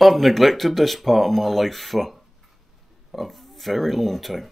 I've neglected this part of my life for a very long time.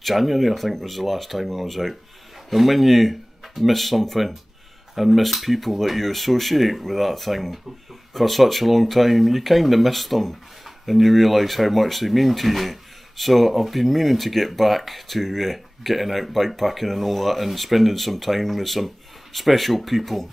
January, I think, was the last time I was out. And when you miss something and miss people that you associate with that thing for such a long time, you kind of miss them and you realise how much they mean to you. So I've been meaning to get back to uh, getting out bikepacking and all that and spending some time with some special people.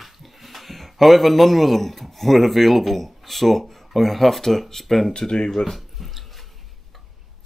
However, none of them were available, so I'm going to have to spend today with.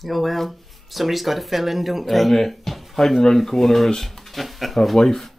Oh well, somebody's got to fill in, don't they? And uh, hiding round the corner is her wife.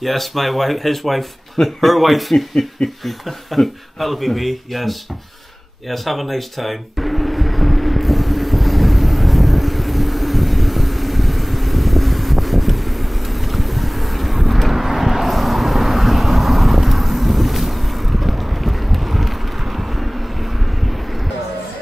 Yes, my wife, his wife, her wife. That'll be me. Yes, yes. Have a nice time.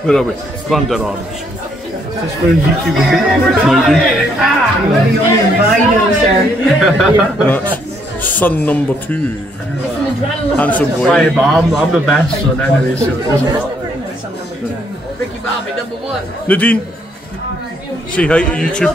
Where are we? Brander Arms. That's where YouTube That's son number two. Handsome boy. Right, but I'm, I'm the best son anyway, so it doesn't matter. Ricky Bobby, number one. Nadine, say hi to YouTube.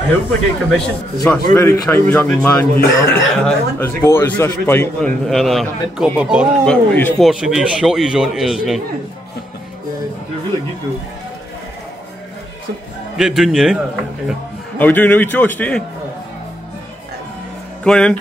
I hope I get commission. So this very kind young man here has bought us this pint and, and a copper bud, but he's forcing these shotties onto us now. Yeah, They're really good though. Get done, yeah? Are we doing a wee toast, eh? Go on in.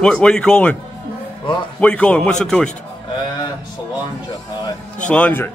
What, what are you calling? What? What are you calling? What's the toast? Uh, Solange, aye. Slanger.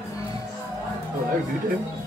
Oh, they're good, eh?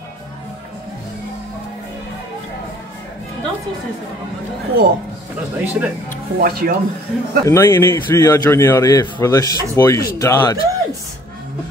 Oh, That's nice, isn't it? what yum. In 1983, I joined the RAF with this boy's dad.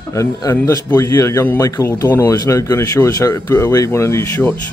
And, and this boy here, young Michael O'Donnell, is now going to show us how to put away one of these shots.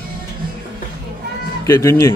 Get done, you?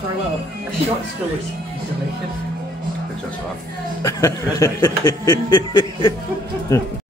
For a little a short story.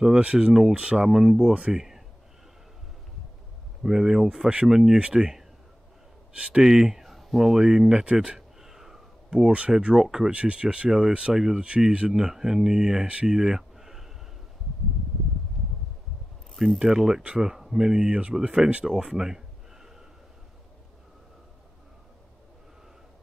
So this is an old salmon bothy where the old fishermen used to stay while they netted Boar's Head Rock which is just the other side of the cheese in the, in the uh, sea there. Been derelict for many years but they fenced it off now.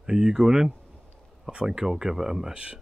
Are you going in? I think I'll give it a miss.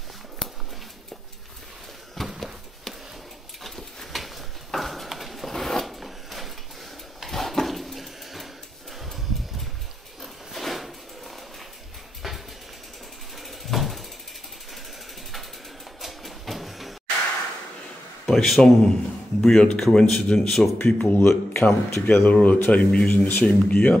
By some weird coincidence of people that camp together all the time using the same gear.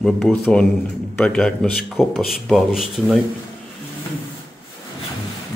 We're both on Big Agnes Copper Spurs tonight.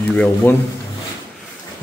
UL1.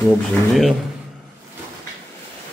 Rob's in there.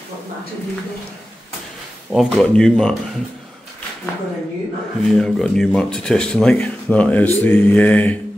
What matter do they? I've got a new mat. I've got a new man. Yeah, I've got a new mat to test tonight. That is the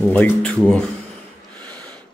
uh, light tour.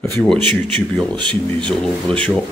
If you watch YouTube, you'll have seen these all over the shop.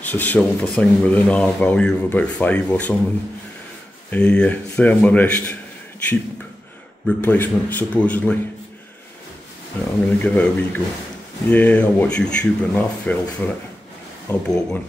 It's a silver thing with an R value of about five or something. A uh, Thermarest cheap replacement, supposedly. Uh, I'm going to give it a wee go. Yeah, I watch YouTube and I fell for it. I bought one.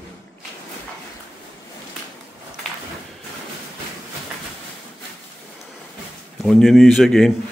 On your knees again.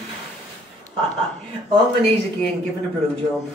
On my knees again, giving a blowjob.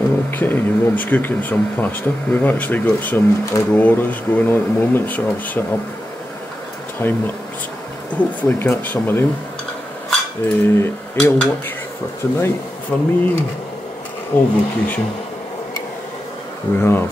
Okay, Rob's cooking some pasta. We've actually got some auroras going on at the moment, so I've set up time lapse. Hopefully catch some of them. Uh, ale watch for tonight for me. All vocation. We have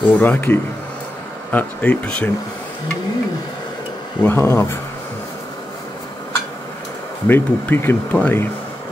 Oraki at 8%. We have Maple Pecan Pie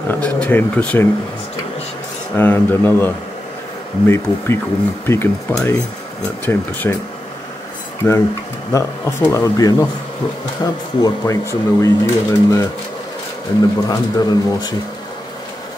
at 10% and another maple pecan pecan pie at 10%. Now, that I thought that would be enough. But I had four pints on the way here in the in the brander in Lossie.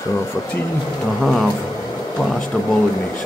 So for tea, uh-huh, I have pasta bolognese.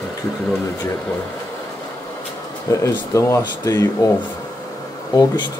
I'm cooking on the Jetboil. It is the last day of August,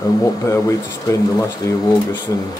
and what better way to spend the last day of August than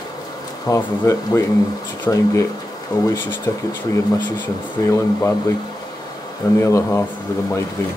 half of it waiting to try and get Oasis tickets for your missus and failing badly, and the other half with a migraine.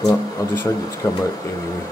But I decided to come out anyway,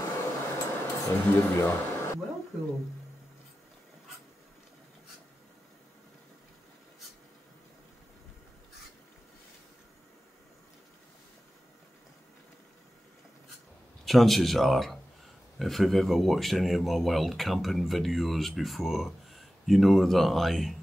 and here we are. Well, cool. Chances are, if you've ever watched any of my wild camping videos before, you know that I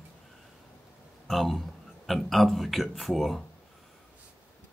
am an advocate for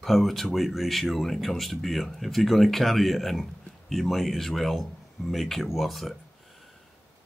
power to weight ratio when it comes to beer. If you're going to carry it in, you might as well make it worth it.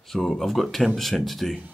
So I've got 10% today,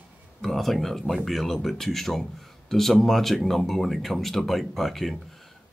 but I think that might be a little bit too strong. There's a magic number when it comes to bike packing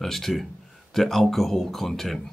as to the alcohol content.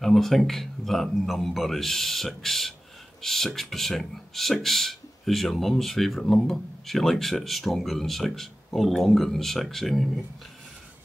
And I think that number is six. Six percent. Six is your mum's favourite number. She likes it stronger than six. Or longer than six anyway.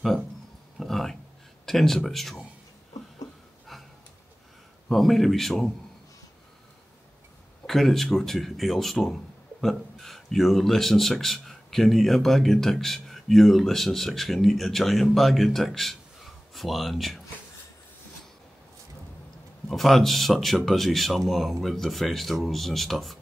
But aye. Ten's a bit strong. Well, I made a wee song. Credits go to Ailstone. But You're lesson six, can eat a bag of dicks. You're less than six, can eat a giant bag of dicks. Flange. I've had such a busy summer with the festivals and stuff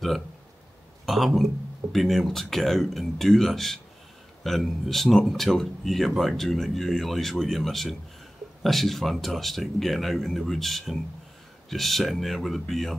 that I haven't been able to get out and do this. And it's not until you get back doing it you realise what you're missing. This is fantastic, getting out in the woods and just sitting there with a beer.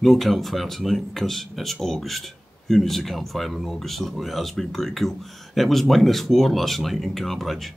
No campfire tonight because it's August. Who needs a campfire in August? Although it has been pretty cool. It was minus four last night in Carrbridge.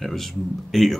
It was eight,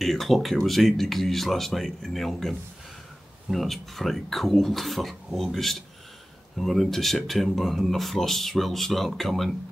o'clock. It was eight degrees last night in Elgin. You know, it's pretty cold for August, and we're into September, and the frosts will start coming.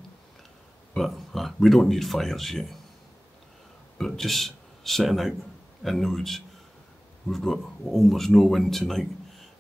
But uh, we don't need fires yet. But just sitting out in the woods, we've got almost no wind tonight,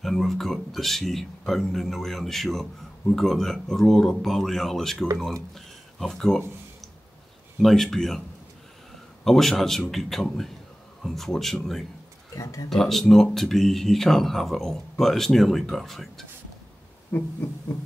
and we've got the sea pounding away on the shore. We've got the aurora borealis going on. I've got nice beer. I wish I had some good company. Unfortunately, that's not to be. You can't have it all, but it's nearly perfect. Can't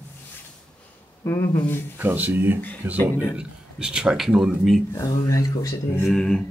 see you because it's tracking on at me. Oh, right, of course it is. Yeah,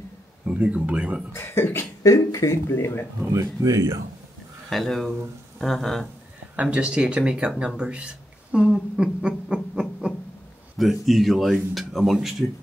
and who can blame it? Who could blame it? Oh, there- you are. Hello. Uh huh. I'm just here to make up numbers. The eagle-eyed amongst you,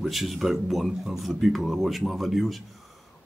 which is about one of the people that watch my videos,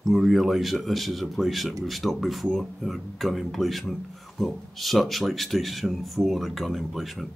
will realise that this is a place that we've stopped before, a gun emplacement. Well, searchlight Station for a gun emplacement.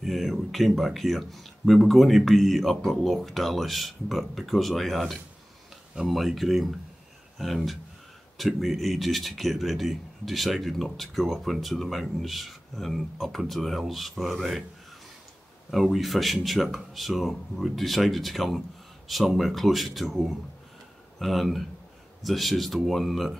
Yeah, we came back here. We were going to be up at Loch Dallas, but because I had a migraine and took me ages to get ready, I decided not to go up into the mountains and up into the hills for uh, a wee fishing trip. So we decided to come somewhere closer to home, and this is the one that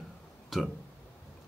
that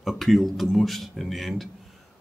appealed the most in the end.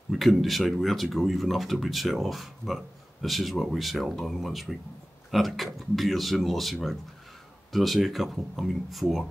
We couldn't decide where to go even after we'd set off, but this is what we settled on once we had a couple of beers in Lossiemouth. Did I say a couple? I mean four.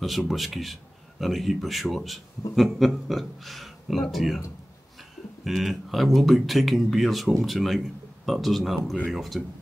And some whiskies and a heap of shots. oh dear. Yeah, I will be taking beers home tonight. That doesn't happen very often.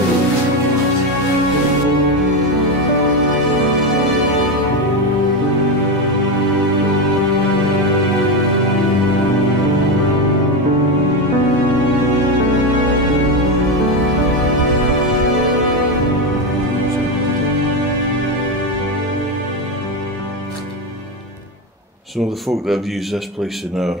So the folk that have used this place in our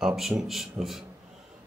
absence have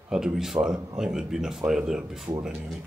had a wee fire. I think there'd been a fire there before anyway.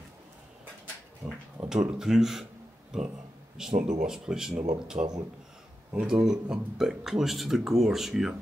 I don't approve, but it's not the worst place in the world to have one. Although a bit close to the gorse here.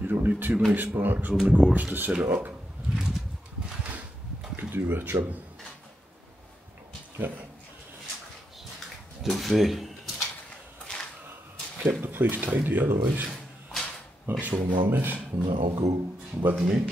You don't need too many sparks on the gorse to set it up. Could do a trim. Yeah. They've uh, kept the place tidy otherwise. That's all my mess, and that'll go with me.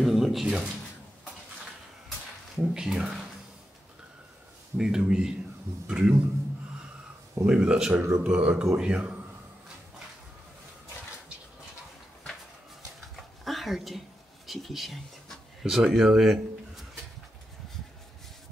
Even look here. Look here. Made a wee broom. Well, maybe that's how Roberta got here. I heard you, cheeky shite. Is that your uh,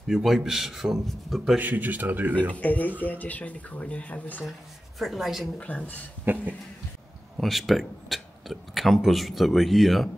your wipes from the piss you just had out there? It is there, just round the corner. I was uh, fertilising the plants. I expect that the campers that were here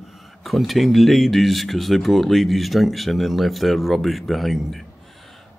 contained ladies because they brought ladies' drinks in and left their rubbish behind.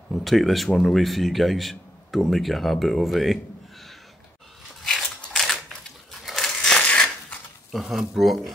I'll take this one away for you guys. Don't make a habit of it. Eh? I had brought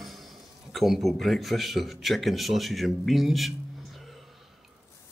compo breakfast of chicken, sausage, and beans,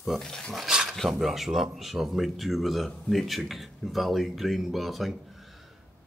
but can't be asked for that, so I've made do with a Nature Valley grain bar thing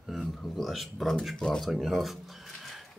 and I've got this brunch bar thing to have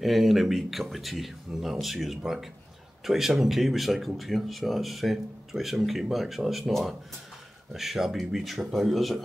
and a wee cup of tea and that'll see us back 27k recycled here so that's uh, 27k back so that's not a, a shabby wee trip out is it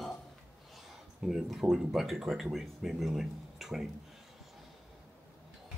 yeah, we'll probably go back a quick away maybe only 20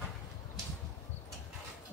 I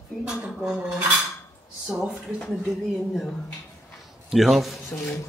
feel like I've gone all soft with my Vivian now. you have? Sorry.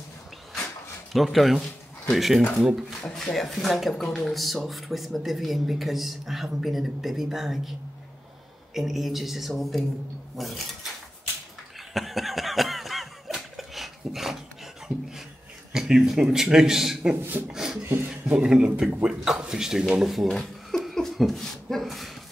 no carry on what are you Rob? I I feel like I've gone all soft with my Vivian because I haven't been in a bivy bag in ages. It's all been well. You've no choice not even a big wet coffee stain on the floor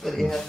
But yeah.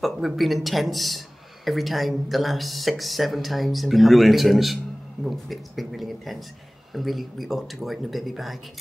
But we've been intense every time the last six, seven times, and Been really been in- intense. well, it's been really intense, and really we ought to go out in a bivy bag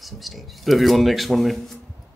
some stage. Have you on next one then?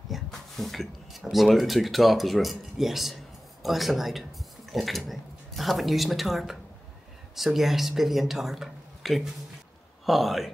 Yeah. Okay. We're allowed to take a tarp as well. Yes. Oh, that's allowed. Okay. Definitely. I haven't used my tarp, so yes, Vivian tarp. Okay. Hi,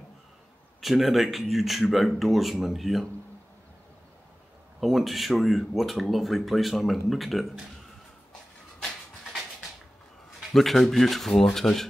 genetic YouTube outdoorsman here. I want to show you what a lovely place I'm in. Look at it. Look how beautiful that is.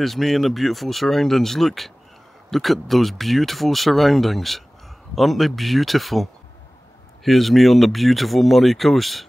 Here's me in the beautiful surroundings. Look. Look at those beautiful surroundings. Aren't they beautiful? Here's me on the beautiful Moray coast.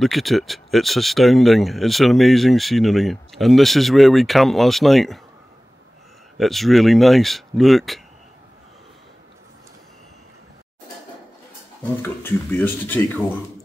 Look at it. It's astounding. It's an amazing scenery. And this is where we camped last night. It's really nice. Look. I've got two beers to take home.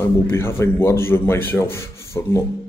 I will be having words with myself for not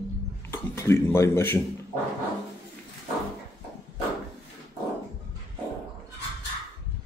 completing my mission.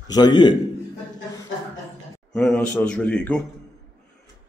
Is that you? right, that's us ready to go.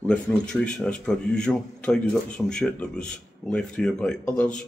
Left no trace as per usual. Tidied up some shit that was left here by others.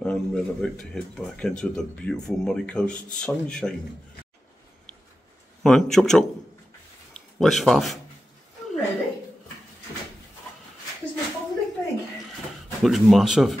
And we're about to head back into the beautiful Moray Coast sunshine. Right, chop chop. Less faff. Really? Is my phone big big? Looks massive.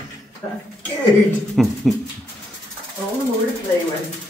Good. All the more to play with.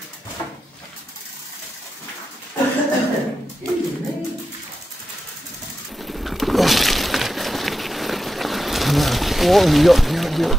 What have we got here? here?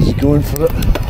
He's going for it.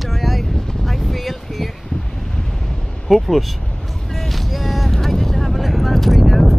Sorry, I, I failed here. Hopeless. Yeah, I didn't have a little battery now.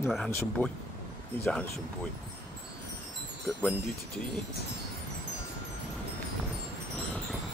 That handsome boy. He's a handsome boy. Bit windy today.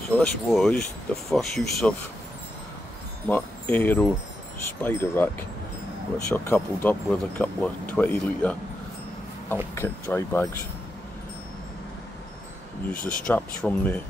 So this was the first use of my Aeroe spider rack which are coupled up with a couple of 20 litre Alp kit dry bags. Use the straps from the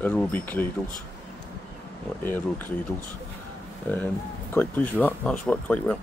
Aerobie cradles or Aeroe cradles. Um, quite pleased with that, that's worked quite well.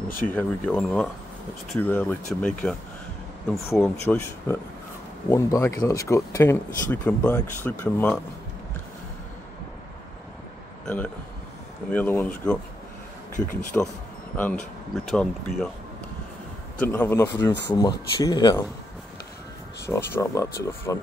We'll see how we get on with that. It's too early to make a informed choice. But one bag that's got tent, sleeping bag, sleeping mat in it, and the other one's got cooking stuff and returned beer. Didn't have enough room for my chair, so I strapped that to the front.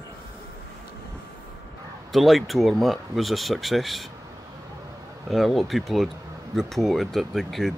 The light tour mat was a success. Uh, a lot of people had reported that they could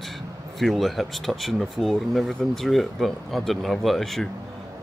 feel the hips touching the floor and everything through it, but I didn't have that issue.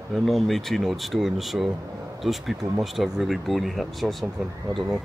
And I'm 18 odd stone, so those people must have really bony hips or something, I don't know.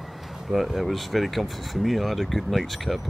But it was very comfy for me, I had a good night's kip.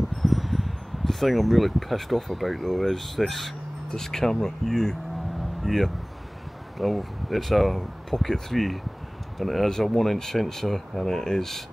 The thing I'm really pissed off about though is this this camera, you here. Now, it's a Pocket 3 and it has a 1 inch sensor and it is,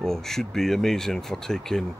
well, should be amazing for taking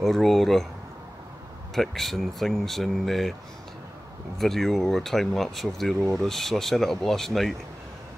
Aurora pics and things and uh, video or a time lapse of the auroras. So I set it up last night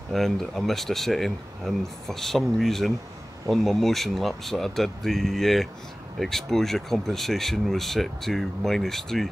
and I missed a setting and for some reason on my motion lapse that I did the uh, exposure compensation was set to minus 3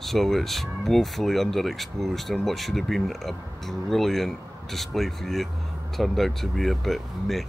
so it's woefully underexposed and what should have been a brilliant display for you turned out to be a bit meh.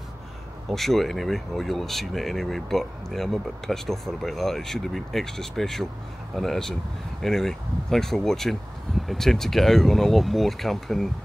I'll show it anyway, or you'll have seen it anyway, but yeah, I'm a bit pissed off about that. It should have been extra special, and it isn't. Anyway, thanks for watching. Intend to get out on a lot more camping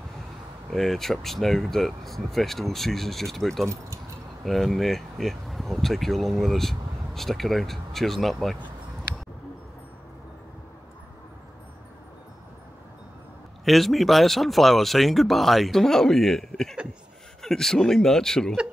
uh, trips now that the festival season's just about done. And uh, yeah, I'll take you along with us. Stick around. Cheers and that, bye. Here's me by a sunflower saying goodbye. What's the matter with you? it's only natural.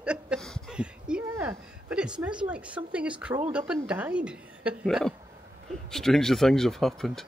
Yeah, but it smells like something has crawled up and died. well, stranger things have happened.